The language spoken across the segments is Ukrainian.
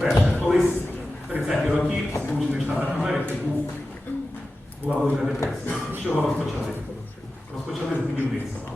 Перше, колись в 30-ті роки в Сполучених Штатах Америки був, була велика депресія. З чого розпочали? Розпочали з будівництва.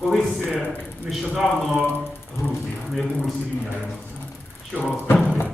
Колись е, нещодавно Грузія, на яку ми всі рівняємося, з чого розпочали?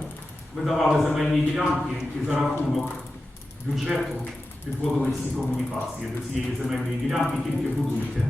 Видавали земельні ділянки і за рахунок бюджету відводили всі комунікації до цієї земельної ділянки, тільки будуйте.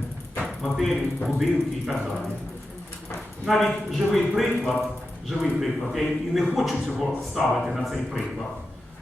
Готелі, будинки і так далі. Навіть живий приклад, живий приклад, я і не хочу цього ставити на цей приклад.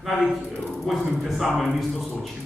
Навіть е, возьмемо те саме місто Сочі.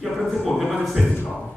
Я принципово, для мене все цікаво.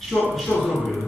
Що, що зробили?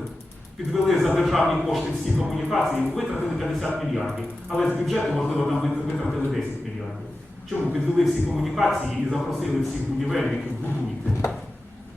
Підвели за державні кошти всі комунікації, витратили 50 мільярдів, але з бюджету, можливо, там витратили 10 мільярдів. Чому? Підвели всі комунікації і запросили всіх будівельників, будуйте.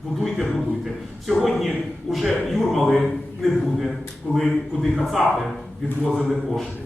Будуйте, будуйте. Сьогодні вже юрмали не буде, коли куди кацапи відвозили кошти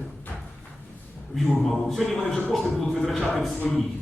в юрмалу. Сьогодні вони вже кошти будуть витрачати в своїй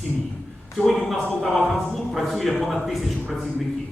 сім'ї. Сьогодні у нас Полтава Трансбуд працює понад тисячу працівників.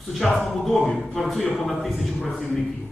В сучасному домі працює понад тисячу працівників.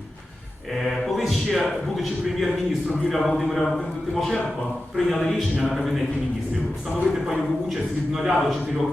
Е, Колись ще, будучи прем'єр-міністром Юлія Володимира Тимошенко, прийняли рішення на Кабінеті міністрів встановити пайову участь від 0 до 4%.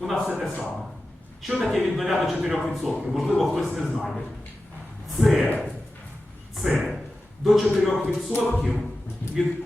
У нас все те саме. Що таке від 0 до 4%? Можливо, хтось не знає. Це, це до 4% від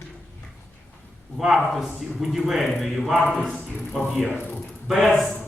вартості, будівельної вартості об'єкту без,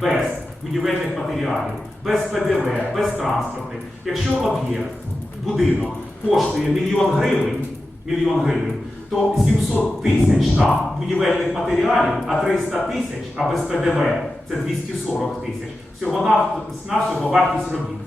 без будівельних матеріалів, без ПДВ, без транспортних. Якщо об'єкт, будинок коштує мільйон гривень, мільйон гривень, то 700 тисяч там будівельних матеріалів, а 300 тисяч, а без ПДВ це 240 тисяч. Всього навсього вартість робіт.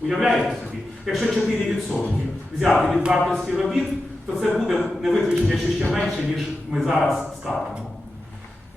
Уявляєте собі? Якщо 4% взяти від вартості робіт, то це буде не виключення, що ще менше, ніж ми зараз ставимо.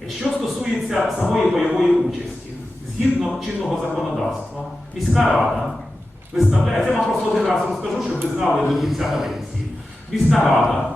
Що стосується самої бойової участі, згідно чинного законодавства, міська рада виставляє, це вам просто один раз розкажу, щоб ви знали до кінця каденції. Міська рада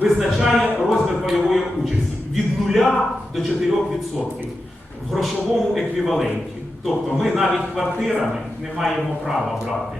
визначає розмір бойової участі від 0 до 4% в грошовому еквіваленті. Тобто ми навіть квартирами не маємо права брати.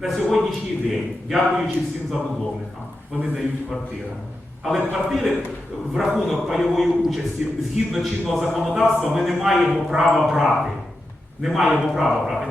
На сьогоднішній день, дякуючи всім забудовникам, вони дають квартирами. Але квартири в рахунок пайової участі згідно чинного законодавства ми не маємо права брати. Не маємо права брати.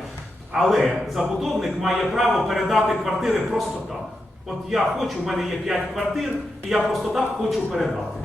Але забудовник має право передати квартири просто так. От я хочу, в мене є 5 квартир, і я просто так хочу передати.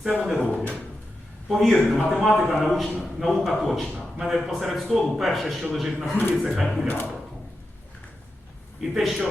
Це вони роблять. Повірте, математика научна, наука точна. У мене посеред столу перше, що лежить на столі, це калькулятор. І те, що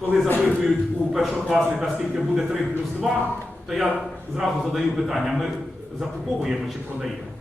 коли запитують у першокласника, скільки буде 3 плюс 2, то я зразу задаю питання, ми закуповуємо чи продаємо.